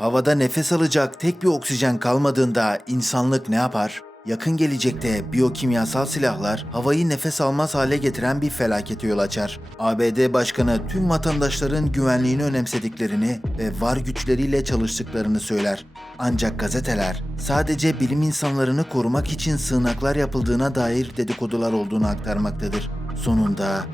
Havada nefes alacak tek bir oksijen kalmadığında insanlık ne yapar? Yakın gelecekte biyokimyasal silahlar havayı nefes almaz hale getiren bir felakete yol açar. ABD Başkanı tüm vatandaşların güvenliğini önemsediklerini ve var güçleriyle çalıştıklarını söyler. Ancak gazeteler sadece bilim insanlarını korumak için sığınaklar yapıldığına dair dedikodular olduğunu aktarmaktadır. Sonunda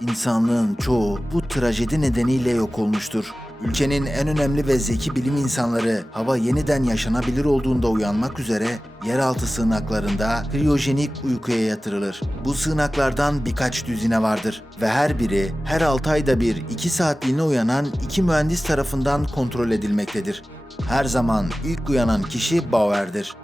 insanlığın çoğu bu trajedi nedeniyle yok olmuştur. Ülkenin en önemli ve zeki bilim insanları hava yeniden yaşanabilir olduğunda uyanmak üzere yeraltı sığınaklarında kriyojenik uykuya yatırılır. Bu sığınaklardan birkaç düzine vardır ve her biri her 6 ayda bir 2 saatliğine uyanan iki mühendis tarafından kontrol edilmektedir. Her zaman ilk uyanan kişi Bauer'dir.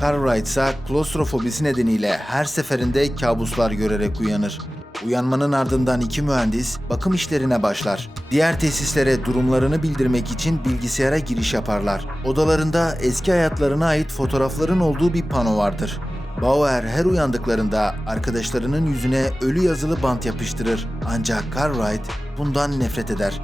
Cartwright ise klostrofobisi nedeniyle her seferinde kabuslar görerek uyanır. Uyanmanın ardından iki mühendis bakım işlerine başlar. Diğer tesislere durumlarını bildirmek için bilgisayara giriş yaparlar. Odalarında eski hayatlarına ait fotoğrafların olduğu bir pano vardır. Bauer her uyandıklarında arkadaşlarının yüzüne ölü yazılı bant yapıştırır. Ancak Cartwright bundan nefret eder.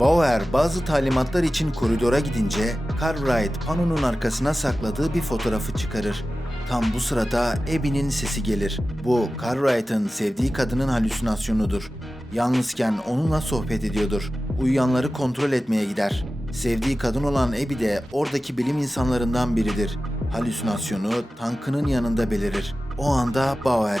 Bauer bazı talimatlar için koridora gidince Cartwright panonun arkasına sakladığı bir fotoğrafı çıkarır. Tam bu sırada Abby'nin sesi gelir. Bu Cartwright'ın sevdiği kadının halüsinasyonudur. Yalnızken onunla sohbet ediyordur. Uyuyanları kontrol etmeye gider. Sevdiği kadın olan Abby de oradaki bilim insanlarından biridir. Halüsinasyonu tankının yanında belirir. O anda Bauer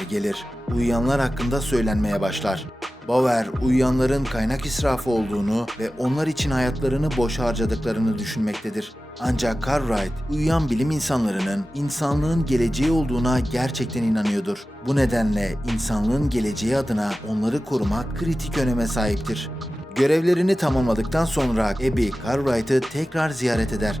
gelir. Uyuyanlar hakkında söylenmeye başlar. Bauer, uyuyanların kaynak israfı olduğunu ve onlar için hayatlarını boş harcadıklarını düşünmektedir. Ancak Cartwright, uyuyan bilim insanlarının insanlığın geleceği olduğuna gerçekten inanıyordur. Bu nedenle insanlığın geleceği adına onları korumak kritik öneme sahiptir. Görevlerini tamamladıktan sonra Abby, Cartwright'ı tekrar ziyaret eder.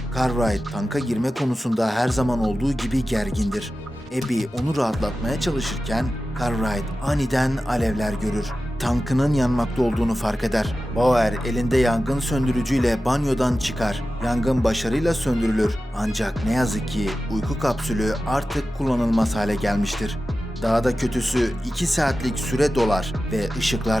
Cartwright tanka girme konusunda her zaman olduğu gibi gergindir. Abby onu rahatlatmaya çalışırken Cartwright aniden alevler görür. Tankının yanmakta olduğunu fark eder. Bauer elinde yangın söndürücüyle banyodan çıkar. Yangın başarıyla söndürülür. Ancak ne yazık ki uyku kapsülü artık kullanılmaz hale gelmiştir. Daha da kötüsü 2 saatlik süre dolar ve ışıklar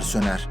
söner.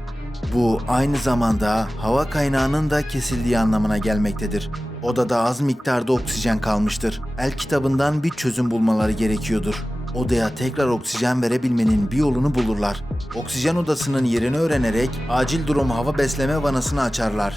Bu aynı zamanda hava kaynağının da kesildiği anlamına gelmektedir. Odada az miktarda oksijen kalmıştır. El kitabından bir çözüm bulmaları gerekiyordur. Odaya tekrar oksijen verebilmenin bir yolunu bulurlar. Oksijen odasının yerini öğrenerek acil durum hava besleme vanasını açarlar.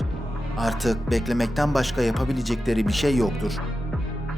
Artık beklemekten başka yapabilecekleri bir şey yoktur.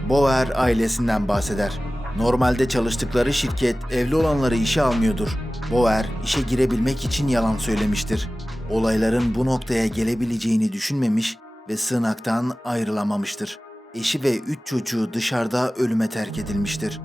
Bauer ailesinden bahseder. Normalde çalıştıkları şirket evli olanları işe almıyordur. Bauer işe girebilmek için yalan söylemiştir. Olayların bu noktaya gelebileceğini düşünmemiş ve sığınaktan ayrılamamıştır. Eşi ve üç çocuğu dışarıda ölüme terk edilmiştir.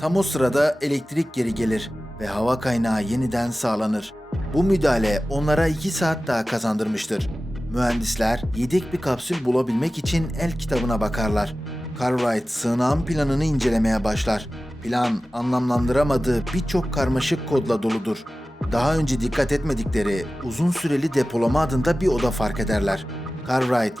Tam o sırada elektrik geri gelir ve hava kaynağı yeniden sağlanır. Bu müdahale onlara 2 saat daha kazandırmıştır. Mühendisler yedek bir kapsül bulabilmek için el kitabına bakarlar. Cartwright sığınağın planını incelemeye başlar. Plan anlamlandıramadığı birçok karmaşık kodla doludur. Daha önce dikkat etmedikleri uzun süreli depolama adında bir oda fark ederler. Cartwright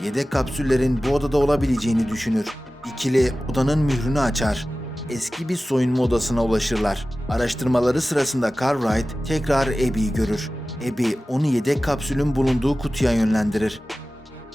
yedek kapsüllerin bu odada olabileceğini düşünür. İkili odanın mührünü açar eski bir soyunma odasına ulaşırlar. Araştırmaları sırasında Cartwright tekrar Abby'yi görür. Abby onu yedek kapsülün bulunduğu kutuya yönlendirir.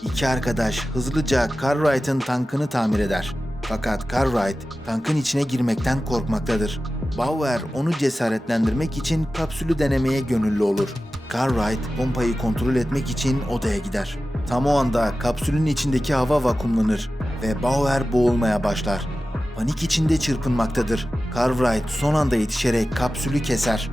İki arkadaş hızlıca Cartwright'ın tankını tamir eder. Fakat Cartwright tankın içine girmekten korkmaktadır. Bauer onu cesaretlendirmek için kapsülü denemeye gönüllü olur. Cartwright pompayı kontrol etmek için odaya gider. Tam o anda kapsülün içindeki hava vakumlanır ve Bauer boğulmaya başlar panik içinde çırpınmaktadır. Cartwright son anda yetişerek kapsülü keser.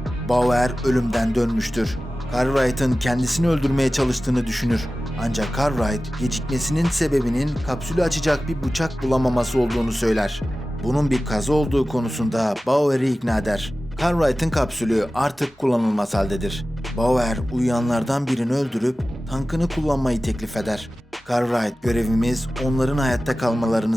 Bauer ölümden dönmüştür. Cartwright'ın kendisini öldürmeye çalıştığını düşünür. Ancak Cartwright gecikmesinin sebebinin kapsülü açacak bir bıçak bulamaması olduğunu söyler. Bunun bir kaza olduğu konusunda Bauer'i ikna eder. Cartwright'ın kapsülü artık kullanılmaz haldedir. Bauer uyuyanlardan birini öldürüp tankını kullanmayı teklif eder. Cartwright görevimiz onların hayatta kalmalarını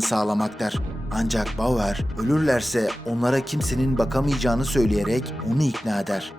sağlamak der. Ancak Bauer ölürlerse onlara kimsenin bakamayacağını söyleyerek onu ikna eder.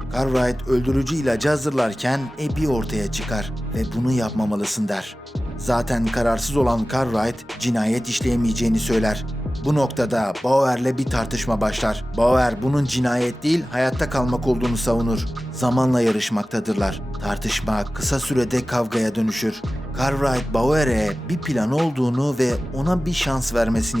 Cartwright öldürücü ilacı hazırlarken Abby ortaya çıkar ve bunu yapmamalısın der. Zaten kararsız olan Cartwright cinayet işleyemeyeceğini söyler. Bu noktada Bauer'le bir tartışma başlar. Bauer bunun cinayet değil hayatta kalmak olduğunu savunur. Zamanla yarışmaktadırlar. Tartışma kısa sürede kavgaya dönüşür. Cartwright Bauer'e bir plan olduğunu ve ona bir şans vermesini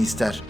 ister.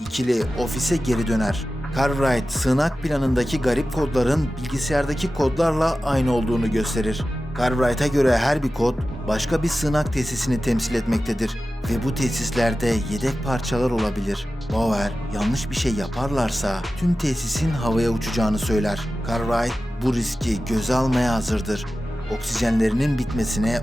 İkili ofise geri döner. Cartwright sığınak planındaki garip kodların bilgisayardaki kodlarla aynı olduğunu gösterir. Cartwright'a göre her bir kod başka bir sığınak tesisini temsil etmektedir ve bu tesislerde yedek parçalar olabilir. Bauer yanlış bir şey yaparlarsa tüm tesisin havaya uçacağını söyler. Cartwright bu riski göze almaya hazırdır. Oksijenlerinin bitmesine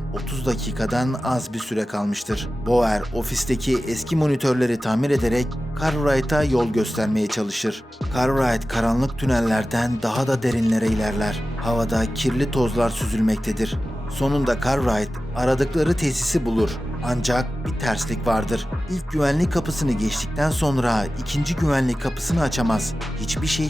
30 dakikadan az bir süre kalmıştır. Bauer ofisteki eski monitörleri tamir ederek Cartwright'a yol göstermeye çalışır. Cartwright karanlık tünellerden daha da derinlere ilerler. Havada kirli tozlar süzülmektedir. Sonunda Cartwright aradıkları tesisi bulur. Ancak bir terslik vardır. İlk güvenlik kapısını geçtikten sonra ikinci güvenlik kapısını açamaz. Hiçbir şey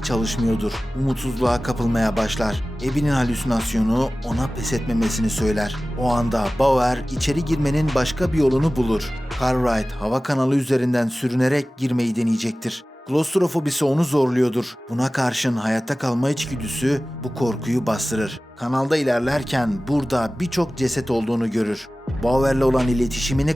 çalışmıyordur. Umutsuzluğa kapılmaya başlar. Ebi'nin halüsinasyonu ona pes etmemesini söyler. O anda Bauer içeri girmenin başka bir yolunu bulur. Cartwright hava kanalı üzerinden sürünerek girmeyi deneyecektir. Klostrofobisi onu zorluyordur. Buna karşın hayatta kalma içgüdüsü bu korkuyu bastırır. Kanalda ilerlerken burada birçok ceset olduğunu görür. Bauer'le olan iletişimini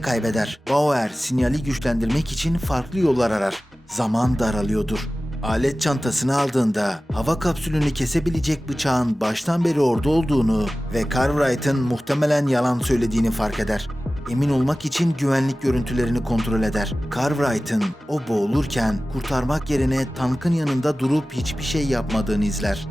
kaybeder. Bauer sinyali güçlendirmek için farklı yollar arar. Zaman daralıyordur. Alet çantasını aldığında hava kapsülünü kesebilecek bıçağın baştan beri orada olduğunu ve Cartwright'ın muhtemelen yalan söylediğini fark eder. Emin olmak için güvenlik görüntülerini kontrol eder. Cartwright'ın o boğulurken kurtarmak yerine tankın yanında durup hiçbir şey yapmadığını izler.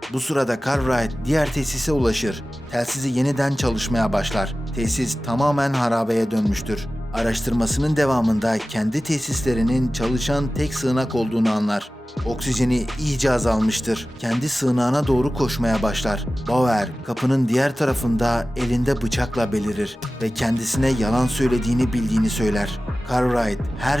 Bu sırada Cartwright diğer tesise ulaşır. Telsizi yeniden çalışmaya başlar. Tesis tamamen harabeye dönmüştür. Araştırmasının devamında kendi tesislerinin çalışan tek sığınak olduğunu anlar. Oksijeni iyice azalmıştır. Kendi sığınağına doğru koşmaya başlar. Bauer kapının diğer tarafında elinde bıçakla belirir ve kendisine yalan söylediğini bildiğini söyler. Cartwright her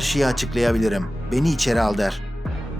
şeyi açıklayabilirim. Beni içeri al der.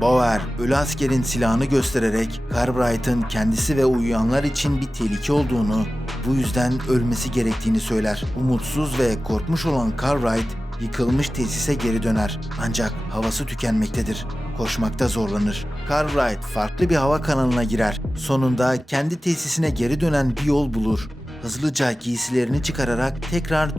Bauer, ölü askerin silahını göstererek Cartwright'ın kendisi ve uyuyanlar için bir tehlike olduğunu, bu yüzden ölmesi gerektiğini söyler. Umutsuz ve korkmuş olan Cartwright, yıkılmış tesise geri döner. Ancak havası tükenmektedir. Koşmakta zorlanır. Cartwright farklı bir hava kanalına girer. Sonunda kendi tesisine geri dönen bir yol bulur. Hızlıca giysilerini çıkararak tekrar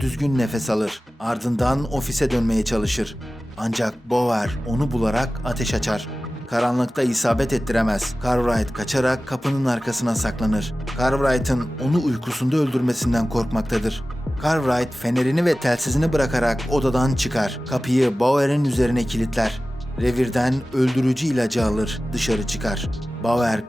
düzgün nefes alır. Ardından ofise dönmeye çalışır. Ancak Bauer onu bularak ateş açar. Karanlıkta isabet ettiremez. Cartwright kaçarak kapının arkasına saklanır. Cartwright'ın onu uykusunda öldürmesinden korkmaktadır. Cartwright fenerini ve telsizini bırakarak odadan çıkar. Kapıyı Bauer'in üzerine kilitler. Revirden öldürücü ilacı alır, dışarı çıkar. Bauer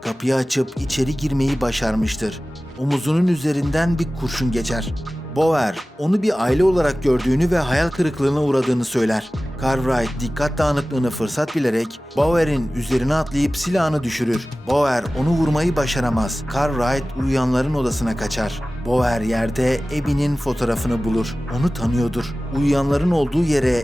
kapıyı açıp içeri girmeyi başarmıştır. Omuzunun üzerinden bir kurşun geçer. Bauer onu bir aile olarak gördüğünü ve hayal kırıklığına uğradığını söyler. Cartwright dikkat dağınıklığını fırsat bilerek Bauer'in üzerine atlayıp silahını düşürür. Bauer onu vurmayı başaramaz. Cartwright uyuyanların odasına kaçar. Bauer yerde Abby'nin fotoğrafını bulur. Onu tanıyordur. Uyuyanların olduğu yere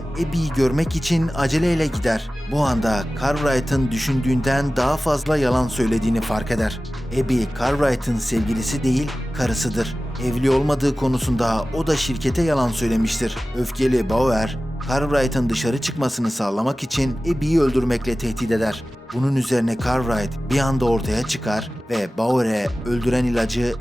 Abby'yi görmek için aceleyle gider. Bu anda Cartwright'ın düşündüğünden daha fazla yalan söylediğini fark eder. Abby, Cartwright'ın sevgilisi değil, karısıdır. Evli olmadığı konusunda o da şirkete yalan söylemiştir. Öfkeli Bauer, Cartwright'ın dışarı çıkmasını sağlamak için Abby'yi öldürmekle tehdit eder. Bunun üzerine Cartwright bir anda ortaya çıkar ve Bauer'e öldüren ilacı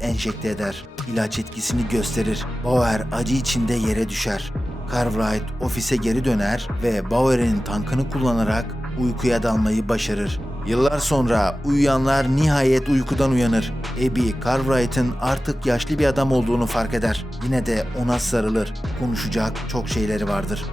enjekte eder. İlaç etkisini gösterir. Bauer acı içinde yere düşer. Cartwright ofise geri döner ve Bauer'in tankını kullanarak uykuya dalmayı başarır. Yıllar sonra uyuyanlar nihayet uykudan uyanır. Abby, Cartwright'ın artık yaşlı bir adam olduğunu fark eder. Yine de ona sarılır. Konuşacak çok şeyleri vardır.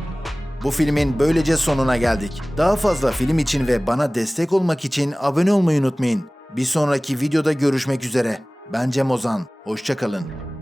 Bu filmin böylece sonuna geldik. Daha fazla film için ve bana destek olmak için abone olmayı unutmayın. Bir sonraki videoda görüşmek üzere. Ben Cem Ozan. Hoşçakalın.